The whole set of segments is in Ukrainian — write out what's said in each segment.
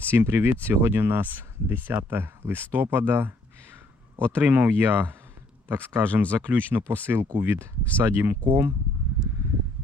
Всім привіт! Сьогодні у нас 10 листопада. Отримав я, так скажем, заключну посилку від Sadim.com,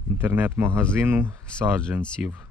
інтернет-магазину саджанців.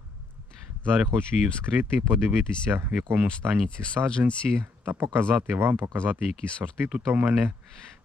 Зараз хочу її вскрити, подивитися, в якому стані ці саджанці, та показати вам, показати, які сорти тут у мене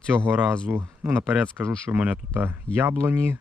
цього разу. Ну, наперед скажу, що в мене тут яблуні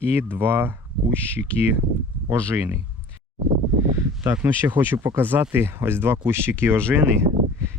і два кущики ожини. Так, ну ще хочу показати ось два кущики ожини,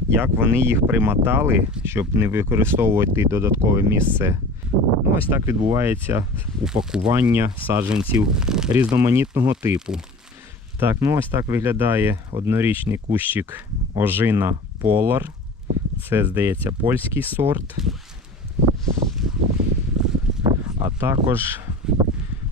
як вони їх примотали, щоб не використовувати додаткове місце. Ну, ось так відбувається упакування саджанців різноманітного типу. Так, ну ось так виглядає однорічний кущик ожина Polar. Це, здається, польський сорт. А також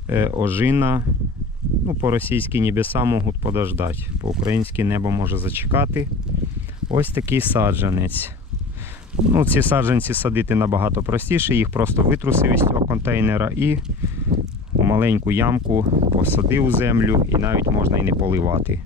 е, ожина Ну, по-російськи небеса можуть подождати. По-українськи небо може зачекати. Ось такий саджанець. Ну, Ці саджанці садити набагато простіше, їх просто витрусив із цього контейнера і у маленьку ямку посадив землю і навіть можна і не поливати.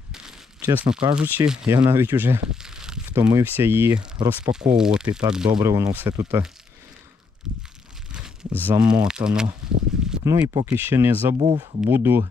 Чесно кажучи, я навіть вже втомився її розпаковувати. Так добре воно все тут замотано. Ну і поки ще не забув, буду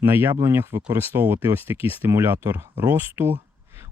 на яблунях використовувати ось такий стимулятор росту,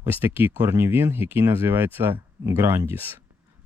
ось такий корнівін, який називається Grandis.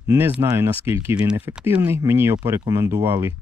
Не знаю наскільки він ефективний. Мені його порекомендували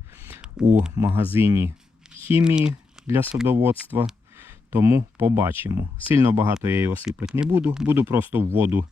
у магазині хімії для садоводства. Тому побачимо. Сильно багато я його сипати не буду. Буду просто в воду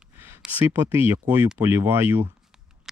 сипати, якою поліваю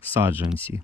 саджанці.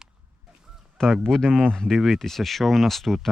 Так, будемо дивитися, що у нас тут.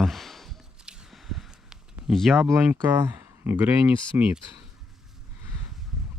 Яблонька Грені Сміт.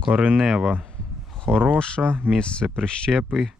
Коренева хороша, місце прищепи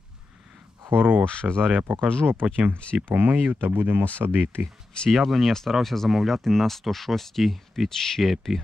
хороше. Зараз я покажу, а потім всі помию та будемо садити. Всі яблуні я старався замовляти на 106 підщепі.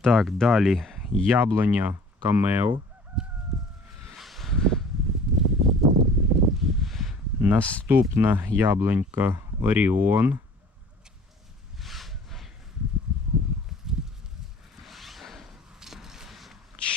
Так, далі яблуня Камео. Наступна яблунька Оріон.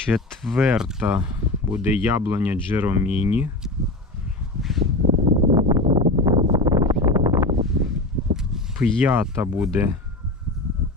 Четверта буде яблуня Джероміні. П'ята буде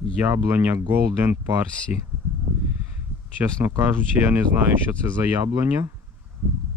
яблуня Golden Parsi. Чесно кажучи, я не знаю, що це за яблуня.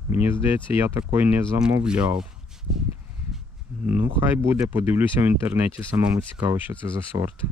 Мені здається, я такої не замовляв. Ну, хай буде, подивлюся в інтернеті, самому цікаво, що це за сорт.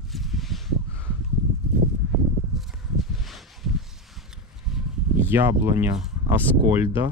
Яблуня Аскольда.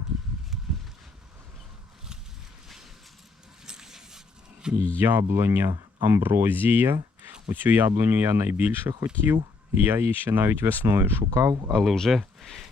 Яблуня Амброзія. Оцю яблуню я найбільше хотів. Я її ще навіть весною шукав, але вже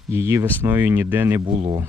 її весною ніде не було.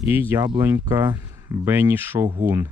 І яблунька Бені Шогун.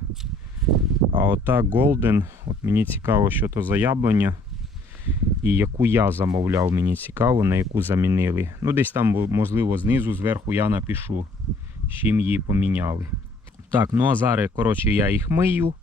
А ота Голден, от мені цікаво, що то за яблуня. І яку я замовляв, мені цікаво, на яку замінили. Ну, десь там, можливо, знизу, зверху я напишу, з чим її поміняли. Так, ну а зараз, коротше, я їх мию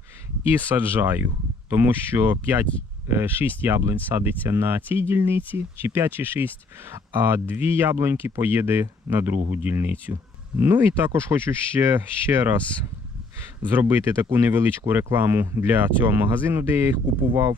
і саджаю. Тому що 5, 6 яблунь садиться на цій дільниці, чи 5 чи 6, а 2 яблуньки поїде на другу дільницю. Ну і також хочу ще, ще раз зробити таку невеличку рекламу для цього магазину, де я їх купував.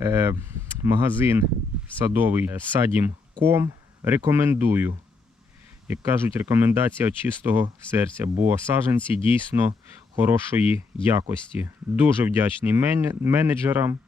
Е, магазин садовий Sadim.com. Рекомендую. Як кажуть, рекомендація чистого серця, бо саджанці дійсно хорошої якості. Дуже вдячний менеджерам,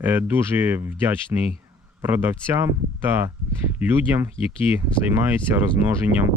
е, дуже вдячний продавцям та людям, які займаються розмноженням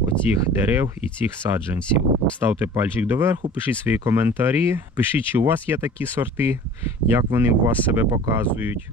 оцих дерев і цих саджанців. Ставте пальчик доверху, пишіть свої коментарі, пишіть, чи у вас є такі сорти, як вони у вас себе показують.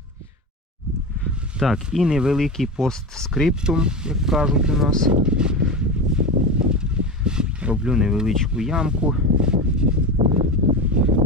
Так, і невеликий постскриптум, як кажуть у нас. Роблю невеличку ямку.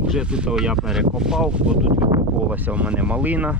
Вже тут я перекопав, бо тут викопувалася у мене малина.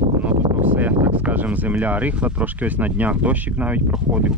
Воно тут все, так скажемо, земля рихла, трошки ось на днях дощик навіть проходив.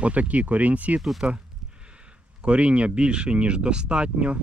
Отакі корінці тут. Коріння більше, ніж достатньо.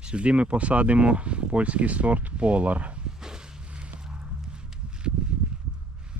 Сюди ми посадимо польський сорт Polar.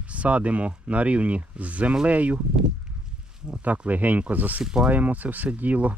садимо на рівні з землею. Отак легенько засипаємо це все діло.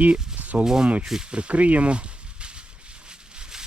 І соломою чуть прикриємо.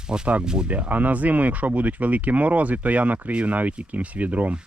Отак буде. А на зиму, якщо будуть великі морози, то я накрию навіть якимсь відром,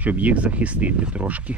щоб їх захистити трошки.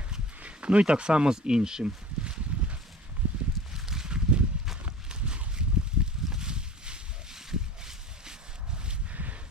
Ну і так само з іншим.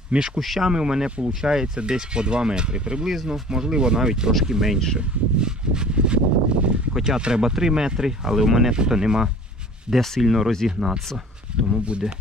Між кущами у мене виходить десь по 2 метри приблизно, можливо навіть трошки менше. Хоча треба 3 метри, але у мене тут нема де сильно розігнатися. Тому буде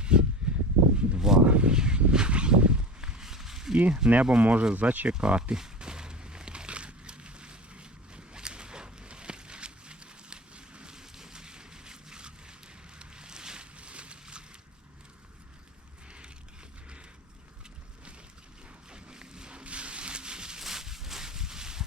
2. І небо може зачекати.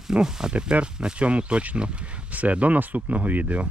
Ну, а тепер на цьому точно все. До наступного відео.